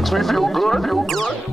Makes me feel good. Feel good.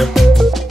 We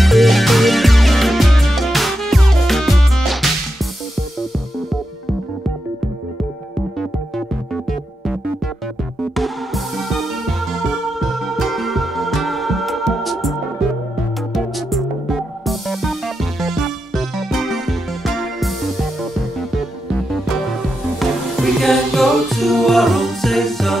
can go to our own Caesar.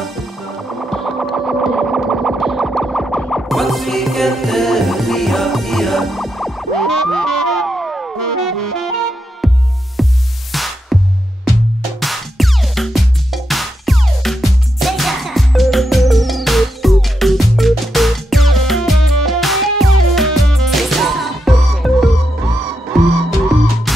Once we get there, we are here.